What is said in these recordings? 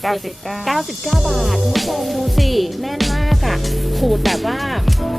99 99 บาทคุณผู้ชมดูสิ แน่นมากอะ่ะ ขูดแบบว่า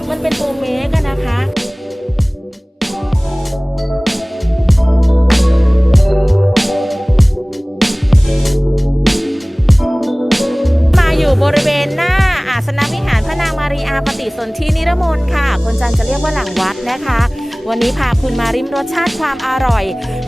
มันเป็นโฮมเมกันนะคะมาอยู่บริเวณหน้าอาสนวิหารพระนางมารีอาปฏิสนธินิรมนต์ค่ะ คนจันจะเรียกว่าหลังวัดนะคะ วันนี้พาคุณมาริมรสชาติความอร่อย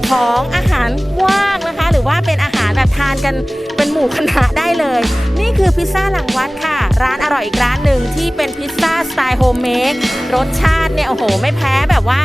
ของอาหารว่างนะคะ หรือว่าเป็นอาหารแบบทานกัน เป็นหมู่คณะได้เลย นี่คือพิซซ่าหลังวัดค่ะ ร้านอร่อยอีกร้านหนึ่งที่เป็นพิซซ่าสไตล์โฮมเมดรสชาติเนี่ยโอ้โห ไม่แพ้แบบว่า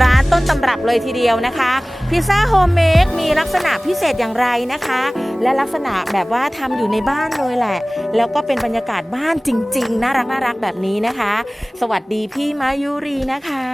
ร้านต้นตำรับเลยทีเดียวนะคะ พิซซ่าโฮมเมดมีลักษณะพิเศษอย่างไรนะคะ และลักษณะแบบว่าทำอยู่ในบ้านเลยแหละ แล้วก็เป็นบรรยากาศบ้านจริง ๆ น่ารักน่ารักแบบนี้นะคะ สวัสดีพี่มายุรีนะคะ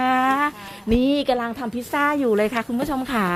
นี่กำลังทำพิซซ่าอยู่เลยค่ะ คุณผู้ชมค่ะ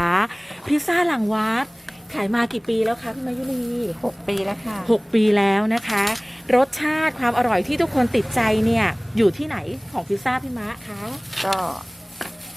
พิซซ่าหลังวัด ขายมากี่ปีแล้วคะพี่มายุรี6 ปีแล้วค่ะ 6 ปีแล้วนะคะ รสชาติความอร่อยที่ทุกคนติดใจเนี่ยอยู่ที่ไหนของพิซซ่าพี่มะคะก็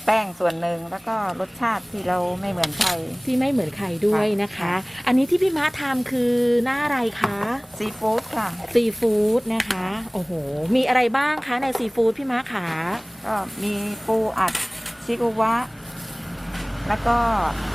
แป้งส่วนหนึ่งแล้วก็รสชาติที่เราไม่เหมือนใครที่ไม่เหมือนใครด้วยนะคะ อันนี้ที่พี่มะทำคือหน้าอะไรคะซีฟู้ดค่ะซีฟู้ดนะคะโอ้โหมีอะไรบ้างคะในซีฟู้ดพี่ม้าขาก็มีปูอัดชิกุวะ แล้วก็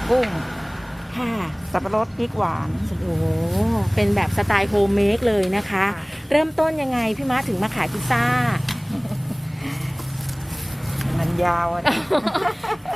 กุ้ง ค่ะสับปะรดพริกหวาน โอ้โหเป็นแบบสไตล์โฮมเมดเลยนะคะ เริ่มต้นยังไงพี่ม้าถึงมาขายพิซซ่า มันยาวอะ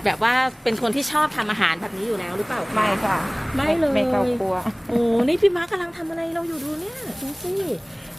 แบบว่าเป็นคนที่ชอบทำอาหารแบบนี้อยู่แล้วหรือเปล่าคะไม่ค่ะ ไม่เลยไม่เข้าครัว โอ้นี่พี่ม้ากำลังทำอะไรเราอยู่ดูเนี่ยดูสิ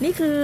นี่คือ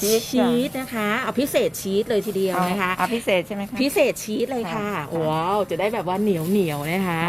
ชีสชีสนะคะเอาพิเศษชีสเลยทีเดียวเอานะคะ เอาพิเศษใช่ไหมคะ พิเศษชีสเลยค่ะค่ะว้าวจะได้แบบว่าเหนียวเหนียวๆนะคะ ค่ะ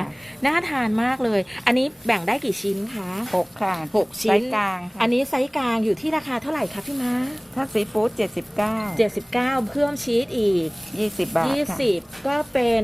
น่าทานมากเลย อันนี้แบ่งได้กี่ชิ้นคะ หกค่ะหกชิ้น ไซส์กลางค่ะอันนี้ไซส์กลางอยู่ที่ราคาเท่าไหร่คะพี่ม้าถ้าซีฟู้ด79 79 เพิ่มชีสอีก20บาทค่ะ 20 ก็เป็น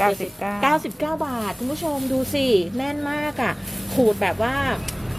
99 99 บาท คุณผู้ชมดูสิ แน่นมากอะ่ะ ขูดแบบว่า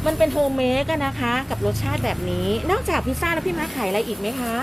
มันเป็นโฮมเมดกันนะคะ กับรสชาติแบบนี้ นอกจากพิซซ่าแล้วพี่ม้าขายอะไรอีกไหมคะ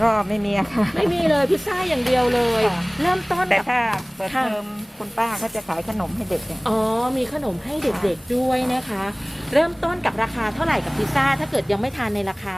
ก็ไม่มีอะค่ะ ไม่มีเลยพิซซ่าอย่างเดียวเลย ค่ะ เริ่มต้นแต่กับ ถ้าเปิดค่ะ เทอมคุณป้าเขาจะขายขนมให้เด็กเนี่ยอ๋อ มีขนมให้เด็กๆด้วยนะคะ เริ่มต้นกับราคาเท่าไหร่กับพิซซ่า ถ้าเกิดยังไม่ทานในราคา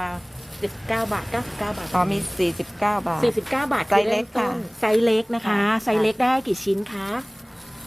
79 บาท 99 บาทอ๋อมี 49 บาท 49 บาทไซส์เล็กอริ่มต้นค่ะไซส์เล็กนะคะ ค่ะ ไซส์เล็กได้กี่ชิ้นคะ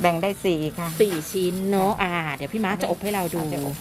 แบ่งได้4ค่ะ4ชิ้นเนาะอ่า เดี๋ยวพี่ม้าจะอบให้เราดูจะอบ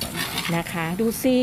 นะคะ ดูสิ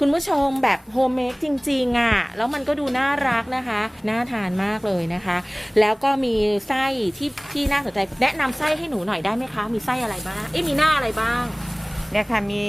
คุณผู้ชมแบบโฮมเมดจริง ๆอะ แล้วมันก็ดูน่ารักนะคะ น่าทานมากเลยนะคะ แล้วก็มีไส้ที่ที่น่าสนใจ แนะนำไส้ให้หนูหน่อยได้ไหมคะ มีไส้อะไรบ้าง เอ๊ะมีหน้าอะไรบ้าง เนี่ยค่ะ มี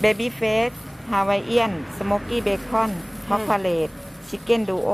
เบบี้เฟสฮาวายเอียนสโมกี้เบคอนฮอกพาเลตชิคเก้นดูโอ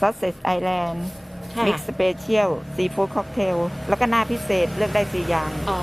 ซอสเซสไอแลนด์ ค่ะ มิกซ์สเปเชียลซีฟู้ดค็อกเทลแล้วก็หน้าพิเศษเลือกได้4อย่างอ๋อ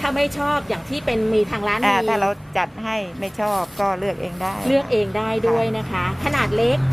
ถ้าไม่ชอบอย่างที่เป็นมีทางร้านอ่ามีถ้าเราจัดให้ไม่ชอบก็เลือกเองได้เลือกเองได้ด้วยนะคะ ขนาดเล็ก 40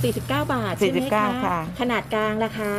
49 บาทใช่ไหมคะ49ค่ะ ขนาดกลางราคา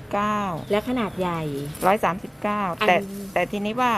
69และขนาดใหญ่139แต่อันแต่ทีนี้ว่า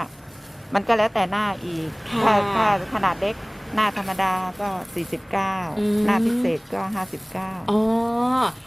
มันก็แล้วแต่หน้าอีก ค่ะ ถ้าถ้าขนาดเล็ก หน้าธรรมดาก็ อืม 49 หน้าพิเศษก็ 59 อ๋อ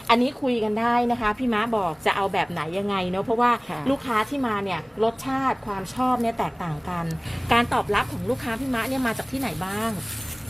อันนี้คุยกันได้นะคะ พี่ม้าบอกจะเอาแบบไหนยังไงเนาะเพราะว่าค่ะ ลูกค้าที่มาเนี่ยรสชาติความชอบเนี่ยแตกต่างกัน การตอบรับของลูกค้าพี่ม้าเนี่ยมาจากที่ไหนบ้าง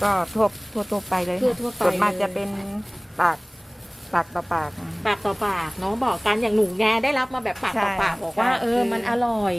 ก็ทั่วทั่วทั่วไปเลยทั่วทั่วไปส่วนมากเลย จะเป็นปากปากต่อปากนะปากต่อปากเนาะบอกกันอย่างหนูแงได้รับมาแบบปากต่อปากใช่บอกว่า ใช่เออคือ มันอร่อย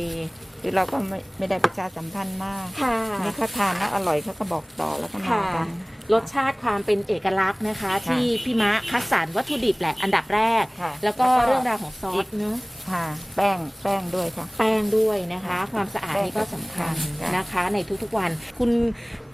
คือเราก็ไม่ไม่ได้ประชาสัมพันธ์มากค่ะ นี่เขาทานแล้วอร่อยเขาก็บอกต่อแล้วก็มาค่ะ กัน รสชาติความเป็นเอกลักษณ์นะคะ ค่ะที่พี่ม้าคัดสรรวัตถุดิบแหละอันดับแรก ค่ะ แล้วก็เรื่องราวของซอสเนาะค่ะแป้งแป้งด้วยค่ะ แป้งด้วยนะคะค่ะความสะอาดแป้งนี่ก็สำคัญค่ะ นะคะ ในทุกๆวัน คุณ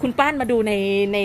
คุณป้านมาดูในใน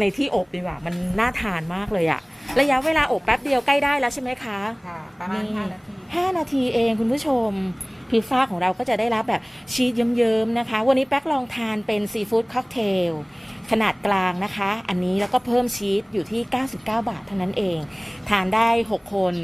ในที่อบดีกว่ามันน่าทานมากเลยอะระยะเวลาอบแป๊บเดียวใกล้ได้แล้วใช่ไหมคะ ค่ะ ประมาณนี่ ห้านาที 5 นาทีเองคุณผู้ชม พิซซ่าของเราก็จะได้รับแบบชีสเยิ้มๆนะคะ วันนี้แป๊กลองทานเป็นซีฟู้ดค็อกเทลขนาดกลางนะคะ อันนี้แล้วก็เพิ่มชีสอยู่ที่ 99 บาทเท่านั้นเอง ทานได้ 6 คน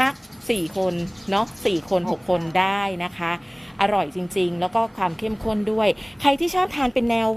ฮัก4คนเนาะ4คน 6 คนได้นะคะ อร่อยจริง ๆ แล้วก็ความเข้มข้นด้วย ใครที่ชอบทานเป็นแนว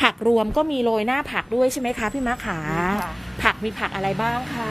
ผักรวมก็มีโรยหน้าผักด้วยใช่ไหมคะพี่มะขาค่ะผักมีผักอะไรบ้างคะ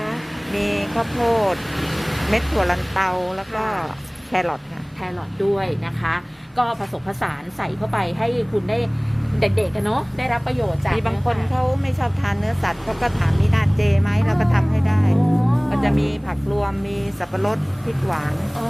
มีข้าวโพด เม็ดถั่วลันเตาแล้วก็ค่ะแครอทค่ะแค รอทด้วยนะคะ ก็ผสมผสานใส่เข้าไปให้คุณได้เด็กๆกันเนาะได้รับประโยชน์จากมีบางคนเนื้อเขาไม่ชอบทานเนื้อสัตว์เขาก็ถามมีนาเจไหมเราก็ทำให้ได้อ๋อก็จะมีผักรวมมีสับปะรดพริกหวาน อ๋อ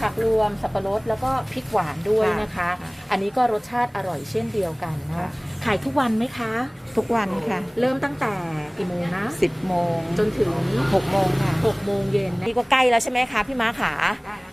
ผักรวมสับปะรดแล้วก็พริกหวานด้วยนะคะค่ะอันนี้ก็รสชาติอร่อยเช่นเดียวกันเนาะค่ะ ขายทุกวันไหมคะ ทุกวันค่ะ เริ่มตั้งแต่กี่โมงนะ 10 โมงจนถึง6โมงค่ะ 6โมงเย็นนะนี่ก็ใกล้แล้วใช่ไหมคะพี่ม้าขา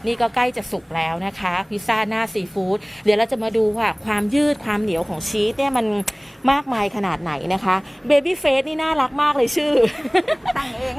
นี่ก็ใกล้จะสุกแล้วนะคะพิซซ่าหน้าซีฟู้ดเดี๋ยวเราจะมาดูว่าความยืดความเหนียวของชีสเนี่ยมันมากมายขนาดไหนนะคะเบบี้เฟสนี่น่ารักมากเลยชื่อ ตั้งเอง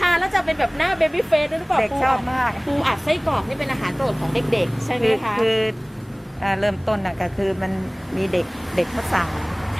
ทานแล้วจะเป็นแบบหน้าเบบี้เฟสด้วยหรือเปล่าเด็กชอบมากปูอัดไส้กรอกนี่เป็นอาหารโปรดของเด็กๆ ใช่ไหมคือคะคือเอ่อเริ่มต้นน่ะก็คือมันมีเด็กเด็กเขาสั่ง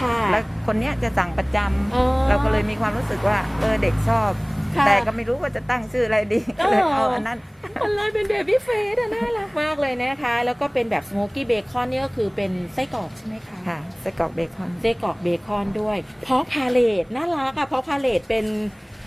ค่ะ แล้วคนเนี้ยจะสั่งประจำอ๋อเราก็เลยมีความรู้สึกว่าเออเด็กชอบ ค่ะแต่ก็ไม่รู้ว่าจะตั้งชื่ออะไรดีเอก็อเลยเอาอันนั้น มันเลยเป็นเบบี้เฟสอะน่ารักมากเลยนะคะ แล้วก็เป็นแบบสโมกี้เบคอนนี่ก็คือเป็นไส้กรอกใช่ไหมคะ ค่ะไส้กรอกเบคอน ไส้กรอกเบคอนด้วย เพราะพาเลตน่ารักอะเพราะพาเลตเป็น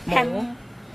หแฮมมู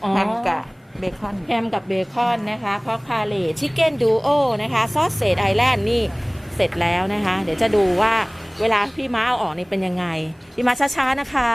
อ๋อ แฮมกับเบคอน แฮมกับเบคอนนะคะ เพราะพาเลตชิคเก้นดูโอนะคะ ซอสเศษไอแลนด์นี่เสร็จแล้วนะคะ เดี๋ยวจะดูว่าเวลาพี่ม้าเอาออกนี่เป็นยังไง พี่ม้าช้าๆนะคะ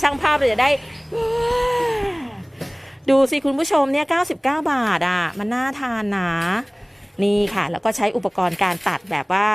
ช่างภาพเราจะได้ ดูสิคุณผู้ชมเนี่ย 99 บาทอะ มันน่าทานนะ นี่ค่ะ แล้วก็ใช้อุปกรณ์การตัดแบบว่า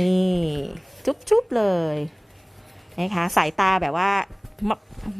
นี่จุ๊บๆเลยนะคะสายตาแบบว่า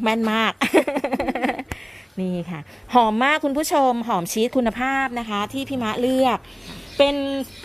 แม่นมาก นี่ค่ะ หอมมากคุณผู้ชมหอมชีสคุณภาพนะคะ ที่พี่มะเลือก เป็น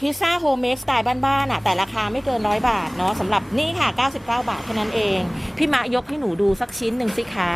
พิซซ่าโฮมเมดสไตล์บ้านๆอะ แต่ราคาไม่เกินร้อยบาทเนาะสำหรับนี่ค่ะ 99 บาทเท่านั้นเอง พี่มะยกให้หนูดูสักชิ้นหนึ่งสิคะ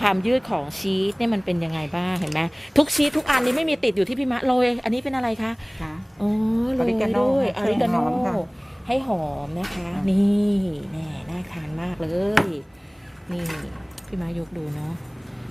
ความยืดของชีสเนี่ยมันเป็นยังไงบ้างเห็นไหมทุกชีสทุกอันนี้ไม่มีติดอยู่ที่พี่มะโรยอันนี้เป็นอะไรคะค่ะอ๋อโรย Oregano ด้วยให้อาริกาโนหอมค่ะ ให้หอมนะคะค่ะนี่แน่น่าทานมากเลย นี่พี่มายกดูเนาะ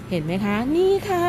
เห็นไหมคะ นี่ค่ะ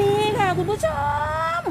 นี่ค่ะคุณผู้ชม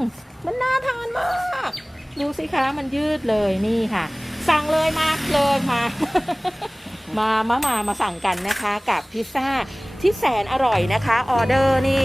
มันน่าทานมาก ดูสิคะมันยืดเลยนี่ค่ะ สั่งเลยมาเลยมา มามามามาสั่งกันนะคะ กับพิซซ่าที่แสนอร่อยนะคะออเดอร์นี่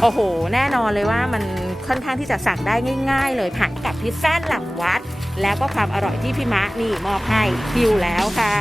โอ้โห แน่นอนเลยว่ามันค่อนข้างที่จะสั่งได้ง่าย ๆ เลยผ่านกับพิซซ่าหลังวัด แล้วก็ความอร่อยที่พี่มะนี่มอบให้ดิวแล้วค่ะ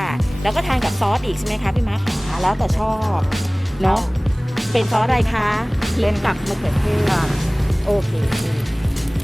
แล้วก็ทานกับซอสอีกใช่ไหมคะพี่มะขาแล้วแต่ชอบเนาะเป็นซอสอะไรคะพริกกับมะเขือเทศโอเค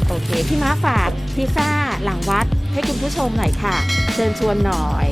โอเค พี่มะฝากพิซซ่าหลังวัดให้คุณผู้ชมหน่อยค่ะ เชิญชวนหน่อย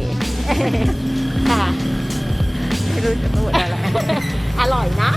ค่ะ ไม่รู้จะพูดอะไร อร่อยนะ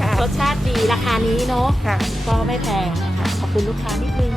ค่ะ รสชาติดีราคานี้เนาะค่ะ ก็ไม่แพงนะคะ ขอบคุณลูกค้านิดนึง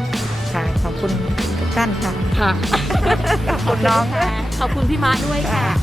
ค่ะ ขอบคุณทุกท่านค่ะ ค่ะ ขอบคุณน้องค่ะ ขอบคุณพี่ม้าด้วยค่ะ ค่ะ